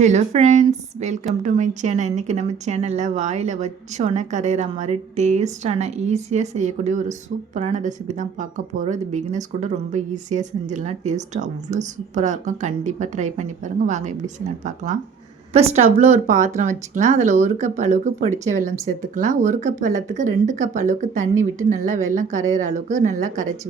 Hello friends welcome to my channel இன்றைக்கி நம்ம சேனலில் வாயில் வச்சோன்னே கரையிற மாதிரி டேஸ்டான ஈஸியாக செய்யக்கூடிய ஒரு சூப்பரான ரெசிபி தான் பார்க்க போகிறோம் இது பிகினஸ் கூட ரொம்ப ஈஸியாக செஞ்சிடலாம். டேஸ்ட்டு அவ்வளோ சூப்பராக இருக்கும். கண்டிப்பாக ட்ரை பண்ணி பாருங்கள் வாங்க எப்படி செய்யலாம்னு பார்க்கலாம். இப்போ ஸ்டவ்வில் ஒரு பாத்திரம் வச்சுக்கலாம். அதில் ஒரு கப் அளவுக்கு பொடிச்ச வெல்லம் சேர்த்துக்கலாம். ஒரு கப் வெள்ளத்துக்கு ரெண்டு கப் அளவுக்கு தண்ணி விட்டு நல்லா வெல்லம் கரையிற அளவுக்கு நல்லா கரைச்சி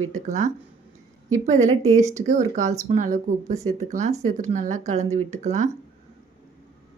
விட்டுக்கலாம். இப்போ இதில் டேஸ்ட்டுக்கு ஒரு கால் ஸ்பூன் அளவுக்கு உப்பு சேர்த்துக்கலாம். சேர்த்துட்டு நல்லா கலந்து விட்டுக்கலாம்.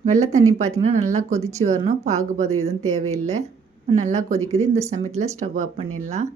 வெள்ளை தண்ணி பார்த்திங்கன்னா நல்லா கொதித்து வரணும். பாகுபதம் எதுவும் தேவையில்லை. நல்லா கொதிக்குது. இந்த சமயத்தில் ஸ்டவ் ஆஃப் பண்ணிடலாம்.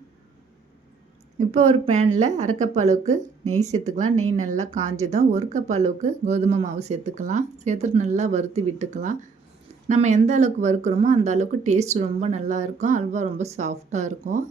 இப்போ ஒரு பேனில் அரை அளவுக்கு நெய் சேர்த்துக்கலாம். நெய் நல்லா காஞ்சதும் ஒரு கப் அளவுக்கு கோதுமை மாவு சேர்த்துக்கலாம். சேர்த்துட்டு நல்லா வறுத்து விட்டுக்கலாம். நம்ம எந்த அளவுக்கு வறுக்கிறோமோ அந்த அளவுக்கு டேஸ்ட் ரொம்ப நல்லா இருக்கும். அல்வா ரொம்ப சாஃப்டாக இருக்கும்.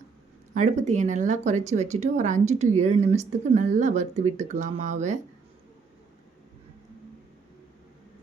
அடுப்பு தீயை நல்லா குறைச்சி வச்சுட்டு ஒரு அஞ்சு டு ஏழு நிமிஷத்துக்கு நல்லா வறுத்து விட்டுக்கலாம் மாவை.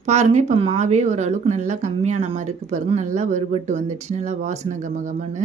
பாருங்கள் இப்போ மாவே ஓரளவுக்கு நல்லா கம்மியான மாதிரி இருக்குது பாருங்கள் நல்லா வறுபட்டு வந்துடுச்சு. நல்லா வாசனை கம கமன்னு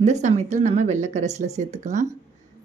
இந்த சமயத்தில் நம்ம வெள்ளைக்கரசில் சேர்த்துக்கலாம்.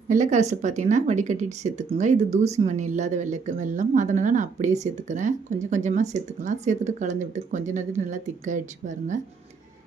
வெள்ளைக்கரசு பார்த்திங்கன்னா வடிகட்டிட்டு சேர்த்துக்குங்க. இது தூசி மண் இல்லாத வெள்ளைக்கு வெள்ளம். அதனால் நான் அப்படியே சேர்த்துக்கிறேன். கொஞ்சம் கொஞ்சமாக சேர்த்துக்கலாம். சேர்த்துட்டு கலந்து விட்டு கொஞ்சம் நேரத்துக்கு நல்லா திக்காகிடுச்சு பாருங்கள்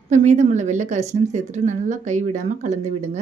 இப்போ மீதமுள்ள வெள்ளைக்கரசிலும் சேர்த்துட்டு நல்லா கை விடாமல் கலந்து விடுங்க.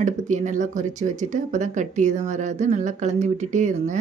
அடுப்பு தீயை நல்லா குறைச்சி வச்சுட்டு அப்போ தான் கட்டி எதுவும் வராது. நல்லா கலந்து விட்டுட்டே இருங்க.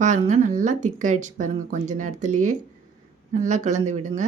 பாருங்கள் நல்லா திக்காயிடுச்சு பாருங்கள் கொஞ்சம் நேரத்துலையே. நல்லா கலந்து விடுங்க.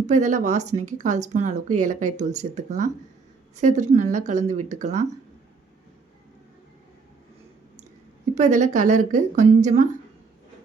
இப்போ இதெல்லாம் வாசனைக்கு கால் ஸ்பூன் அளவுக்கு ஏலக்காய் தூள் சேர்த்துக்கலாம். சேர்த்துட்டு நல்லா கலந்து விட்டுக்கலாம். இப்போ இதெல்லாம் கலருக்கு கொஞ்சமாக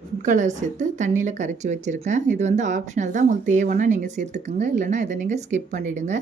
ஃபுட் கலர் சேர்த்து தண்ணியில் கரைச்சி வச்சுருக்கேன். இது வந்து ஆப்ஷனல் தான். உங்களுக்கு தேவைன்னா நீங்கள் சேர்த்துக்குங்க. இல்லைனா இதை நீங்கள் ஸ்கிப் பண்ணிவிடுங்க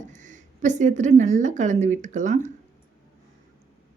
இப்போ சேர்த்துட்டு நல்லா கலந்து விட்டுக்கலாம்.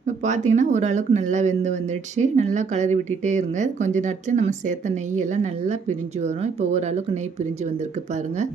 இப்போ பார்த்தீங்கன்னா ஓரளவுக்கு நல்லா வெந்து வந்துடுச்சு. நல்லா கலரி விட்டுட்டே இருங்க. கொஞ்ச நேரத்தில் நம்ம சேர்த்த நெய் எல்லாம் நல்லா பிரிஞ்சு வரும். இப்போ ஓரளவுக்கு நெய் பிரிஞ்சு வந்திருக்கு பாருங்கள்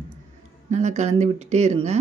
நல்லா கலந்து விட்டுட்டே இருங்க.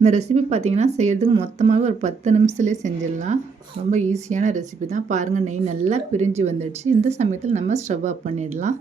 இந்த ரெசிபி பார்த்திங்கன்னா செய்கிறதுக்கு மொத்தமாகவே ஒரு பத்து நிமிஷத்துலேயே செஞ்சிடலாம். ரொம்ப ஈஸியான ரெசிபி தான். பாருங்கள் நெய் நல்லா பிரிஞ்சு வந்துடுச்சு. இந்த சமயத்தில் நம்ம ஸ்டவ் ஆஃப் பண்ணிடலாம்.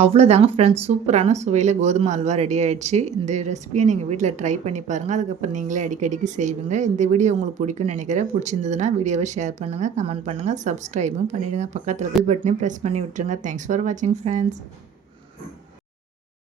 அவ்வளோதாங்க ஃப்ரெண்ட்ஸ் சூப்பரான சுவையில் கோதுமை அல்வா ரெடி ஆகிடுச்சு இந்த ரெசிபியை நீங்கள் வீட்டில் ட்ரை பண்ணி பாருங்கள் அதுக்கப்புறம் நீங்களே அடிக்கடிக்கு செய்வீங்க. இந்த வீடியோ உங்களுக்கு பிடிக்கும்னு நினைக்கிறேன். பிடிச்சிருந்ததுன்னா வீடியோவை ஷேர் பண்ணுங்கள் கமெண்ட் பண்ணுங்கள் சப்ஸ்கிரைபும் பண்ணிவிடுங்க பக்கத்தில் பில் பட்டனையும் ப்ரெஸ் பண்ணி விட்டுருங்க. தேங்க்ஸ் ஃபார் வாட்சிங் ஃப்ரெண்ட்ஸ்